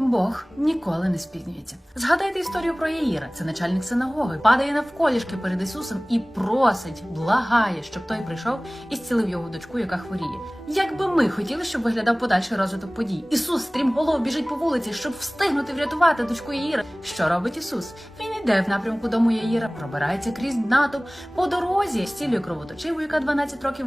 Бог ніколи не спізнюється. Згадайте історію про Яїра. Це начальник синагоги, падає навколішки перед Ісусом і просить, благає, щоб той прийшов і зцілив його дочку, яка хворіє. Як би ми хотіли, щоб виглядав подальший розвиток подій. Ісус стрімголов біжить по вулиці, щоб встигнути врятувати дочку Яїра. Що робить Ісус? Він іде в напрямку дому Яїра, пробирається крізь натовп по дорозі, зцілює кровоточиву, яка 12 років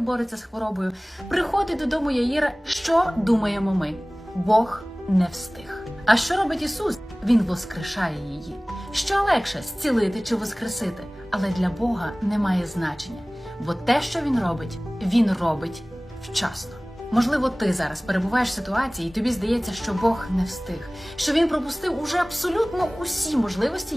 бореться з хворобою. Приходить додому Яїра. Що думаємо ми? Бог не встиг. А що робить Ісус? Він воскрешає її. Що легше зцілити чи воскресити? Але для Бога немає значення, бо те, що він робить, він робить вчасно. Можливо, ти зараз перебуваєш в ситуації, і тобі здається, що Бог не встиг, що він пропустив уже абсолютно усі можливості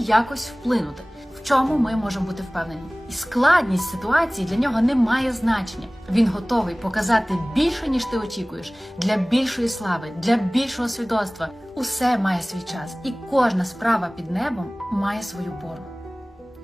якось вплинути. Чому ми можемо бути впевнені? І складність ситуації для нього не має значення. Він готовий показати більше, ніж ти очікуєш, для більшої слави, для більшого свідоцтва. Усе має свій час, і кожна справа під небом має свою пору.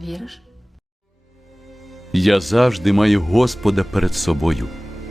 Віриш? Я завжди маю Господа перед собою.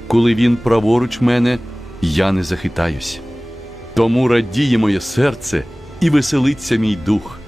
Коли Він праворуч мене, я не захитаюсь. Тому радіє моє серце і веселиться мій дух.